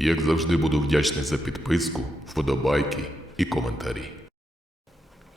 Як завжди буду вдячний за підписку, вподобайки і коментарі.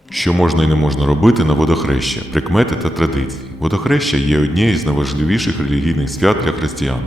Що можна і не можна робити на водохреща, прикмети та традиції. Водохреща є однією з найважливіших релігійних свят для християн.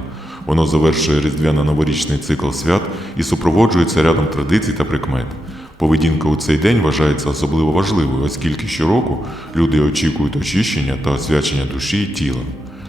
Воно завершує різдвяно-новорічний цикл свят і супроводжується рядом традицій та прикмет. Поведінка у цей день вважається особливо важливою, оскільки щороку люди очікують очищення та освячення душі і тіла.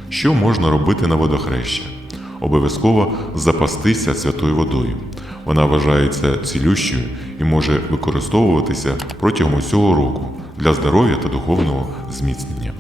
Що можна робити на водохреща? Обов'язково запастися святою водою. Вона вважається цілющою і може використовуватися протягом усього року для здоров'я та духовного зміцнення.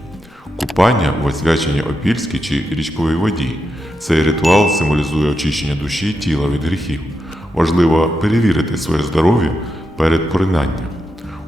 Купання в освяченій опільській чи річковій воді. Цей ритуал символізує очищення душі і тіла від гріхів. Важливо перевірити своє здоров'я перед поринанням,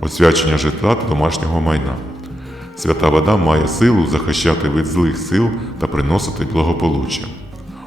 освячення житла та домашнього майна. Свята вода має силу захищати від злих сил та приносити благополуччя.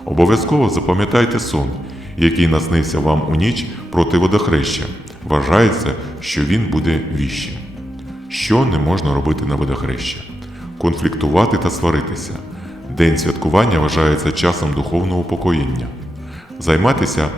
Обов'язково запам'ятайте сон, який наснився вам у ніч проти водохреща. Вважається, що він буде віщим. Що не можна робити на водохреща? Конфліктувати та сваритися. День святкування вважається часом духовного упокоєння. Займатися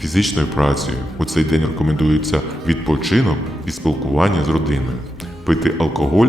фізичною працею. У цей день рекомендується відпочинок і спілкування з родиною. Пити алкоголь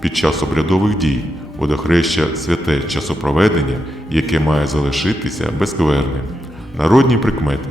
під час обрядових дій. Водохреща святе часопроведення, яке має залишитися безкверним. Народні прикмети.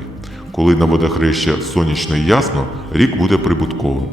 Коли на водохреща сонячно і ясно, рік буде прибутковим.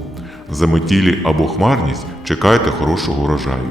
Заметілі або хмарність чекайте хорошого урожаю.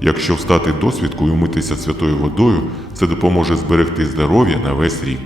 Якщо встати до свідку і умитися святою водою, це допоможе зберегти здоров'я на весь рік.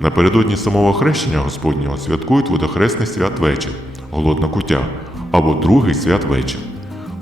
Напередодні самого хрещення Господнього святкують водохресний святвечір, голодна куття, або другий святвечір.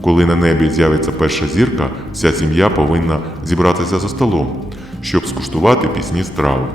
Коли на небі з'явиться перша зірка, вся сім'я повинна зібратися за столом, щоб скуштувати пісні страви.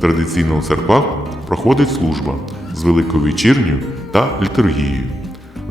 Традиційно у церквах проходить служба з великою вечірнею та літургією.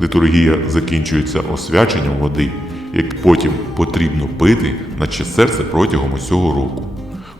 Літургія закінчується освяченням води, як потім потрібно пити наче серце протягом усього року.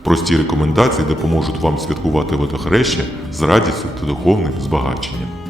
Прості рекомендації допоможуть вам святкувати водохреща з радістю та духовним збагаченням.